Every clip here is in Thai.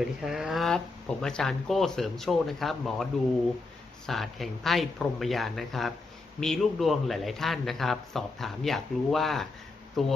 วัสดีครับ ผมอาจารย์โก้เสริมโชคนะครับ หมอดูศาสตร์แห่งไพ่พรหมยานนะครับ มีลูกดวงหลาย ๆ ท่านนะครับ สอบถามอยากรู้ว่าตัว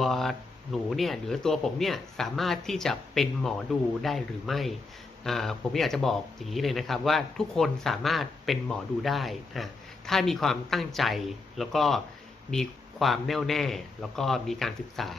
หนูเนี่ยหรือตัวผมเนี่ยสามารถที่จะเป็นหมอดูได้หรือไม่ ผมอยากจะบอกอย่างนี้เลยนะครับว่าทุกคนสามารถเป็นหมอดูได้ ถ้ามีความตั้งใจแล้วก็มีความแน่วแน่ แล้วก็มีการศึกษา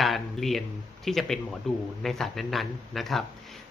การเรียนที่จะเป็นหมอดูในศาสตร์นั้นๆนะครับ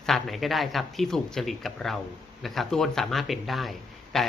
ศาสตร์ไหนก็ได้ครับที่ถูกจริตกับเรานะครับ ทุกคนสามารถเป็นได้ แต่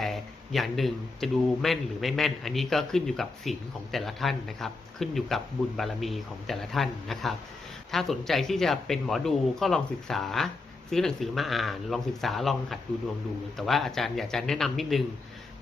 อย่างหนึ่งจะดูแม่นหรือไม่แม่น อันนี้ก็ขึ้นอยู่กับศีลของแต่ละท่านนะครับ ขึ้นอยู่กับบุญบารมีของแต่ละท่านนะครับ ถ้าสนใจที่จะเป็นหมอดูก็ลองศึกษาซื้อหนังสือมาอ่าน ลองศึกษาลองหัดดูดวงดู แต่ว่าอาจารย์อยากจะแนะนำนิดนึง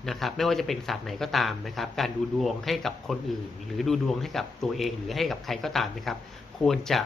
นะครับไม่ว่าจะเป็นศาสตร์ไหนก็ตามนะครับ การดูดวงให้กับคนอื่น หรือดูดวงให้กับตัวเอง หรือให้กับใครก็ตามนะครับ ควรจะ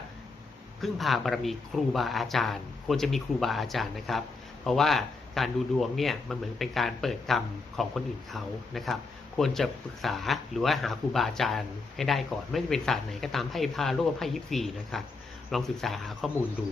พึ่งพาบารมีครูบาอาจารย์ ควรจะมีครูบาอาจารย์นะครับ เพราะว่าการดูดวงเนี่ยมันเหมือนเป็นการเปิดกรรมของคนอื่นเขานะครับ ควรจะปรึกษาหรือว่าหาครูบาอาจารย์ให้ได้ก่อน ไม่ว่าจะเป็นศาสตร์ไหนก็ตามไพ่พาโลกไพ่ยิปซีนะครับ ลองศึกษาหาข้อมูลดู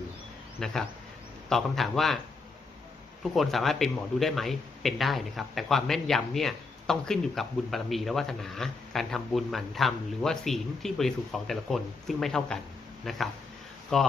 นะครับตอบคำถามว่า ทุกคนสามารถเป็นหมอดูได้ไหมเป็นได้นะครับ แต่ความแม่นยำเนี่ยต้องขึ้นอยู่กับบุญบารมีและวาสนา การทำบุญหมั่นทำหรือว่าศีลที่บริสุทธิ์ของแต่ละคน ซึ่งไม่เท่ากันนะครับ ก็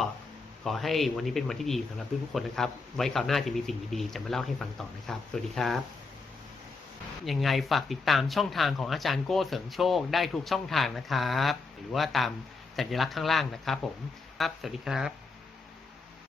ขอให้วันนี้เป็นวันที่ดีสำหรับทุกๆคนนะครับ ไว้คราวหน้าจะมีสิ่งดีๆ จะมาเล่าให้ฟังต่อนะครับ สวัสดีครับ ยังไงฝากติดตามช่องทางของอาจารย์โก้เสริมโชคได้ทุกช่องทางนะครับ หรือว่าตามสัญลักษณ์ข้างล่างนะครับ ผม ครับ สวัสดีครับ